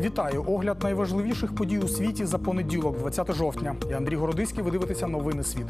Вітаю! Огляд найважливіших подій у світі за понеділок, 20 жовтня. Я Андрій Городиський. Ви дивитеся новини світ.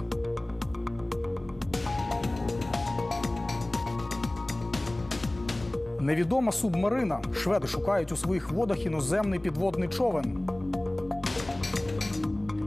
Невідома субмарина. Шведи шукають у своїх водах іноземний підводний човен.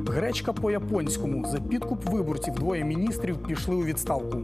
Гречка по японському. За підкуп виборців двоє міністрів пішли у відставку.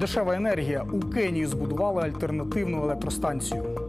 Дешева енергія. У Кенії збудували альтернативну електростанцію.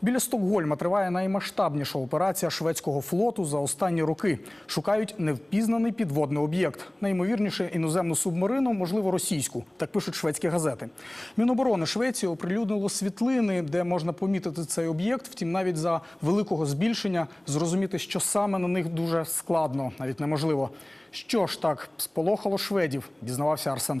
Біля Стокгольма триває наймасштабніша операція шведського флоту за останні роки. Шукають невпізнаний підводний об'єкт. Найімовірніше іноземну субмарину, можливо, російську. Так пишуть шведські газети. Міноборони Швеції оприлюднило світлини, де можна помітити цей об'єкт. Втім, навіть за великого збільшення зрозуміти, що саме на них дуже складно, навіть неможливо. Що ж так сполохало шведів, дізнавався Арсен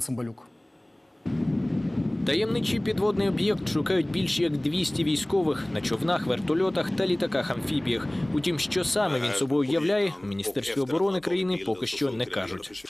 Цимбалюк. Таємничий підводний об'єкт шукають більш як 200 військових на човнах, вертольотах та літаках-амфібіях. Утім, що саме він собою являє, в міністерстві оборони країни поки що не кажуть.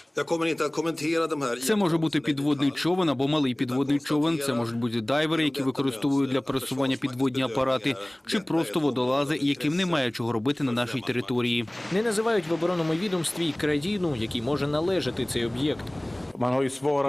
Це може бути підводний човен або малий підводний човен. Це можуть бути дайвери, які використовують для пересування підводні апарати, чи просто водолази, яким немає чого робити на нашій території. Не називають в оборонному відомстві країну, якій може належати цей об'єкт.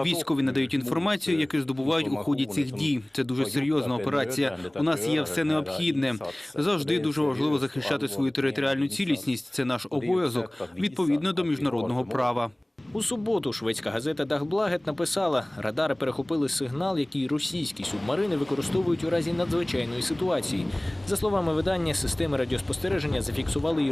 Військові надають інформацію, яку здобувають у ході цих дій. Це дуже серйозна операція. У нас є все необхідне. Завжди дуже важливо захищати свою територіальну цілісність. Це наш обов'язок відповідно до міжнародного права. У суботу шведська газета Дахблагет написала, радари перехопили сигнал, який російські субмарини використовують у разі надзвичайної ситуації. За словами видання, системи радіоспостереження зафіксували й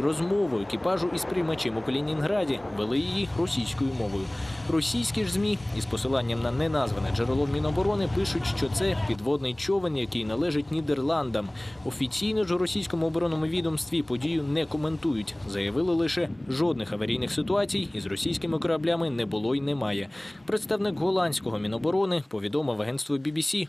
розмову екіпажу із приймачем у Калінінграді, вели її російською мовою. Російські ж змі із посиланням на неназване джерело Міноборони пишуть, що це підводний човен, який належить Нідерландам. Офіційно ж у російському оборонному відомстві подію не коментують. Заявили лише жодних аварійних ситуацій із російськими кораблями не було й немає. Представник голландського міноборони повідомив агентству BBC,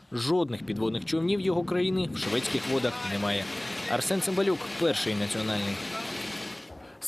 жодних підводних човнів його країни в шведських водах немає. Арсен Цимбалюк, перший національний.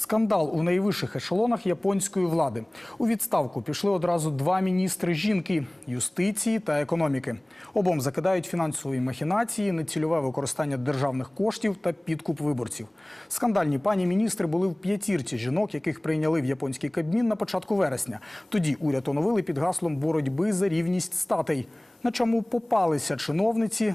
Скандал у найвищих ешелонах японської влади. У відставку пішли одразу два міністри жінки юстиції та економіки. Обом закидають фінансові махінації, нецільове використання державних коштів та підкуп виборців. Скандальні пані міністри були в п'ятірці жінок, яких прийняли в японський кабмін на початку вересня. Тоді уряд оновили під гаслом боротьби за рівність статей. На чому попалися чиновниці,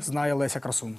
знає Леся Красун.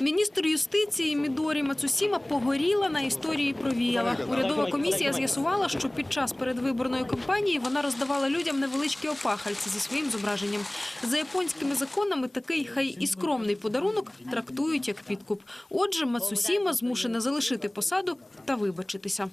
Міністр юстиції Мідорі Мацусіма погоріла на історії про Віяла. Урядова комісія з'ясувала, що під час передвиборної кампанії вона роздавала людям невеличкі опахальці зі своїм зображенням. За японськими законами такий хай і скромний подарунок трактують як підкуп. Отже, Мацусіма змушена залишити посаду та вибачитися.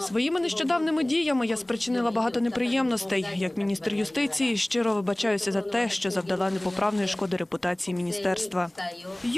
Своїми нещодавними діями я спричинила багато неприємностей. Як міністр юстиції щиро вибачаюся за те, що завдала непоправної шкоди репутації міністерства.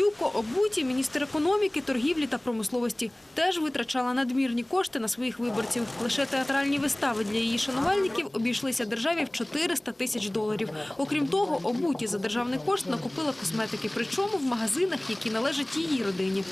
Юко Обуті, міністр економіки, торгівлі та промисловості, теж витрачала надмірні кошти на своїх виборців. Лише театральні вистави для її шанувальників обійшлися державі в 400 тисяч доларів. Окрім того, Обуті за державний кошт накупила косметики, причому в магазинах, які належать її родині.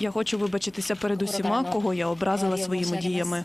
Я хочу вибачитися перед усіма, кого я образила своїми діями.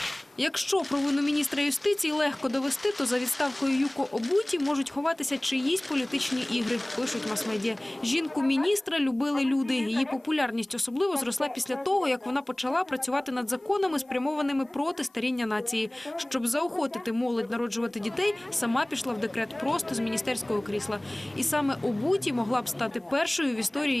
Якщо провину міністра юстиції легко довести, то за відставкою Юко Обуті можуть ховатися чиїсь політичні ігри, пишуть мас-медіа. Жінку міністра любили люди. Її популярність особливо зросла після того, як вона почала працювати над законами, спрямованими проти старіння нації. Щоб заохотити молодь народжувати дітей, сама пішла в декрет просто з міністерського крісла. І саме Обуті могла б стати першою в історії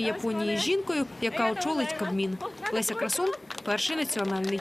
Японії жінкою, яка очолить Кабмін. Леся Красун, перший національний.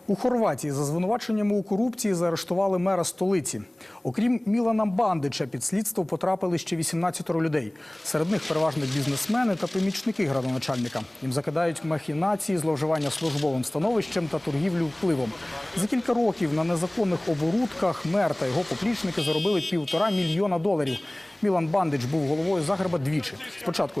У Хорватії за звинуваченнями у корупції заарештували мера столиці. Окрім Мілана Бандича, під слідство потрапили ще 18 людей. Серед них переважно бізнесмени та помічники градоначальника. Їм закидають махінації, зловживання службовим становищем та торгівлю впливом. За кілька років на незаконних оборудках мер та його поплічники заробили півтора мільйона доларів. Мілан Бандич був головою Загреба двічі. Спочатку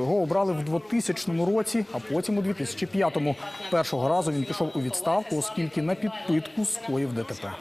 його обрали в 2000 році, а потім у 2005-му. Першого разу він пішов у відставку, оскільки на підпитку скоїв ДТП.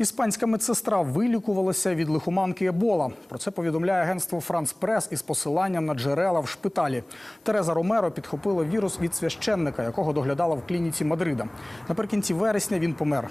Іспанська медсестра вилікувалася від лихоманки Ебола. Про це повідомляє агентство Франс Прес із посиланням на джерела в шпиталі. Тереза Ромеро підхопила вірус від священника, якого доглядала в клініці Мадрида. Наприкінці вересня він помер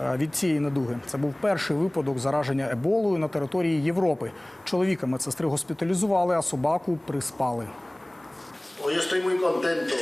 е, від цієї недуги. Це був перший випадок зараження еболою на території Європи. Чоловіка медсестри госпіталізували, а собаку приспали.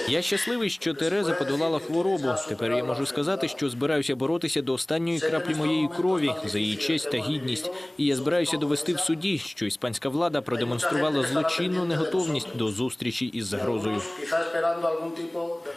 Я щасливий, що Тереза подолала хворобу. Тепер я можу сказати, що збираюся боротися до останньої краплі моєї крові за її честь та гідність. І я збираюся довести в суді, що іспанська влада продемонструвала злочинну неготовність до зустрічі із загрозою.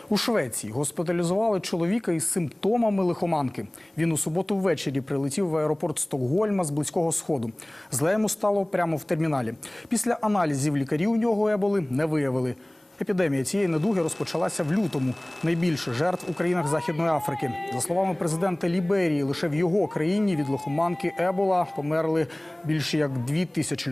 У Швеції госпіталізували чоловіка із симптомами лихоманки. Він у суботу ввечері прилетів в аеропорт Стокгольма з близького сходу. Зле йому стало прямо в терміналі. Після аналізів лікарі у нього еболи не виявили. Епідемія цієї недуги розпочалася в лютому. Найбільше жертв у країнах Західної Африки. За словами президента Ліберії, лише в його країні від лихоманки Ебола померли більше як дві тисячі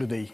людей.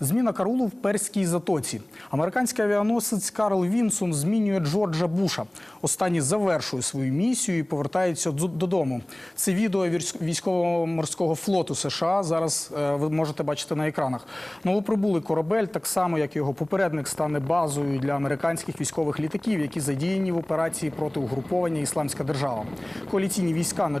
Зміна Карулу в Перській затоці. Американський авіаносець Карл Вінсон змінює Джорджа Буша. Останній завершує свою місію і повертається додому. Це відео військ- військово-морського флоту США. Зараз е, ви можете бачити на екранах. Новоприбулий корабель, так само як і його попередник, стане базою для американських військових літаків, які задіяні в операції проти угруповання Ісламська держава. Коаліційні війська на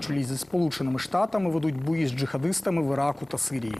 чолі зі Сполученими Штатами ведуть бої з джихадистами в Іраку та Сирії.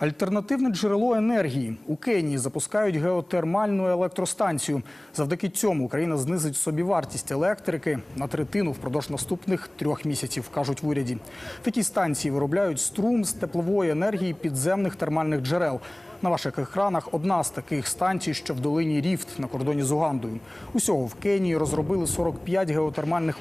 Альтернативне джерело енергії у Кенії запускають геотермальну електростанцію. Завдяки цьому Україна знизить собівартість електрики на третину впродовж наступних трьох місяців, кажуть в уряді. Такі станції виробляють струм з теплової енергії підземних термальних джерел. На ваших екранах одна з таких станцій, що в долині Ріфт на кордоні з Угандою. Усього в Кенії розробили 45 геотермальних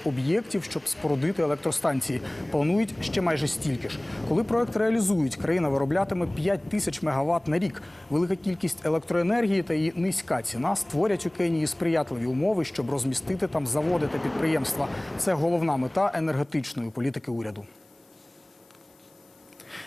об'єктів, щоб спорудити електростанції. Планують ще майже стільки ж. Коли проект реалізують, країна вироблятиме 5 тисяч мегаватт на рік. Велика кількість електроенергії та її низька ціна створять у Кенії сприятливі умови, щоб розмістити там заводи та підприємства. Це головна мета енергетичної політики уряду.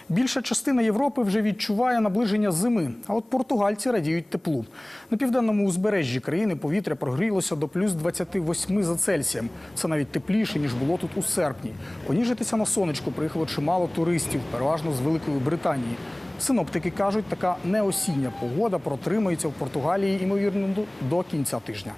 Більша частина Європи вже відчуває наближення зими, а от португальці радіють теплу. На південному узбережжі країни повітря прогрілося до плюс 28 за Цельсієм. Це навіть тепліше, ніж було тут у серпні. Поніжитися на сонечку приїхало чимало туристів, переважно з Великої Британії. Синоптики кажуть, така неосіння погода протримається в Португалії, ймовірно, до- кінця тижня.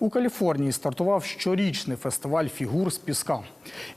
У Каліфорнії стартував щорічний фестиваль фігур з піска.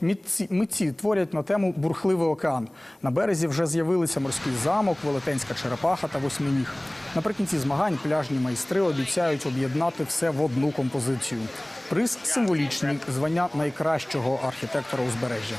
Митці, митці творять на тему бурхливий океан. На березі вже з'явилися морський замок, велетенська черепаха та восьминіг. Наприкінці змагань пляжні майстри обіцяють об'єднати все в одну композицію. Приз символічний звання найкращого архітектора узбережжя.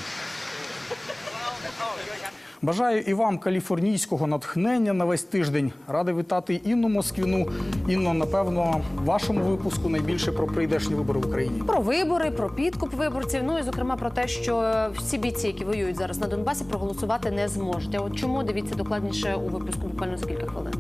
Бажаю і вам каліфорнійського натхнення на весь тиждень. Радий вітати Інну Москвіну. Інно, напевно, в вашому випуску найбільше про прийдешні вибори в Україні. Про вибори, про підкуп виборців. Ну і зокрема про те, що всі бійці, які воюють зараз на Донбасі, проголосувати не зможуть. От чому дивіться докладніше у випуску буквально за кілька хвилин.